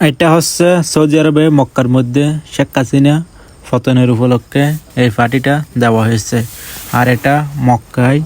এটা হচ্ছে সৌদি আরবে মক্কার মধ্যে শেখ হাসিনা ফতনের উপলক্ষে এই পার্টিটা দেওয়া হয়েছে। আর এটা মক্কায়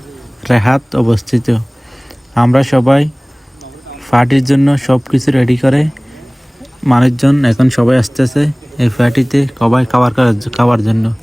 রেহাত অবস্থিত। আমরা সবাই পার্টির জন্য সব কিছু রেডি করে, মানুষজন এখন সবাই আসতেছে এই পার্টিতে সবাই খাবার খাওয়ার- জন্য।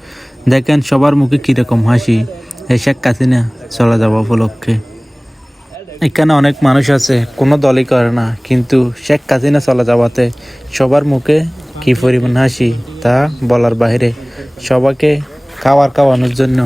দেখেন সবার মুখে কীরকম হাসি, এই শেখ হাসিনা চলে যাওয়া উপলক্ষে। এখানে অনেক মানুষ আছে, কোনো দলই করে না। কিন্তু শেখ হাসিনা চলে যাওয়াতে সবার মুখে কি পরিমাণ হাসি তা বলার বাইরে সবাকে খাবার খাওয়ানোর জন্য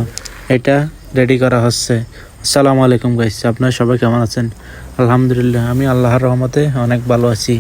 এটা রেডি করা হচ্ছে। আসসালামু আলাইকুম গাইস আপনারা সবাই কেমন আছেন? আলহামদুলিল্লাহ, আমি আল্লাহর রহমতে অনেক ভালো আছি।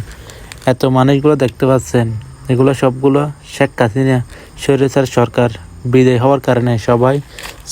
এত মানুষগুলো দেখতে পাচ্ছেন, এগুলো সবগুলো শেখ কাসিনা স্বৈরাচার সরকার, বিদায় হওয়ার কারণে সবাই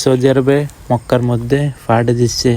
সৌদি আরবে মক্কার মধ্যে ফাটে দিচ্ছে।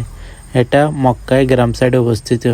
এটা মক্কায় গ্রাম সাইডে অবস্থিত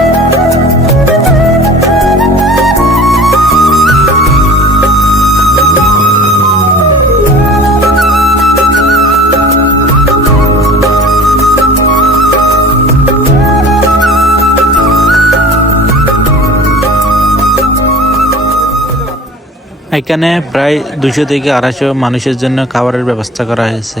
এখানে প্রায় দুশো থেকে আড়াইশো মানুষের জন্য খাবারের ব্যবস্থা করা হয়েছে।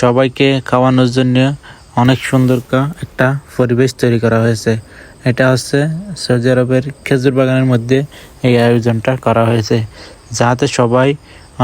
সবাইকে খাওয়ানোর জন্য অনেক সুন্দর একটা পরিবেশ তৈরি করা হয়েছে। এটা হচ্ছে সৌদি আরবের খেজুর বাগানের মধ্যে এই আয়োজনটা করা হয়েছে, যাতে সবাই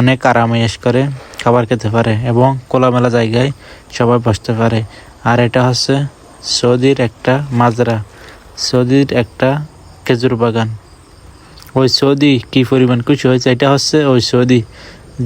অনেক আরামায়েশ করে খাবার খেতে পারে এবং খোলামেলা জায়গায় সবাই বসতে পারে। আর এটা হচ্ছে সৌদির একটা মাজরা, সৌদির একটা খেজুর বাগান। ওই সৌদি কি পরিমাণ খুশি হয়েছে? এটা হচ্ছে ওই সৌদি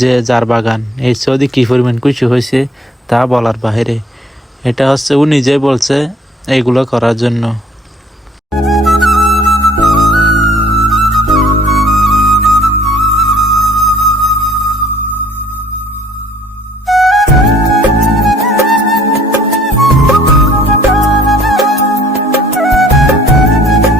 যে যার বাগান। এই সৌদি কি পরিমাণ খুশি হয়েছে তা বলার বাহিরে। এটা হচ্ছে ও নিজে বলছে এইগুলো করার জন্য।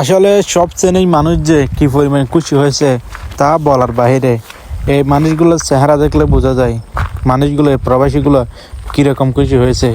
আসলে সব শ্রেণির মানুষ যে কি পরিমাণ খুশি হয়েছে তা বলার বাইরে এই মানুষগুলোর চেহারা দেখলে বোঝা যায় মানুষগুলো প্রবাসীগুলো কীরকম খুশি হয়েছে।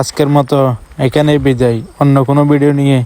আজকের মতো এখানেই বিদায়। অন্য কোনো ভিডিও নিয়ে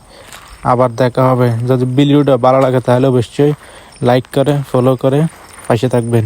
আবার দেখা হবে। যদি ভিডিওটা ভালো লাগে তাহলে অবশ্যই লাইক করে ফলো করে পাশে থাকবেন।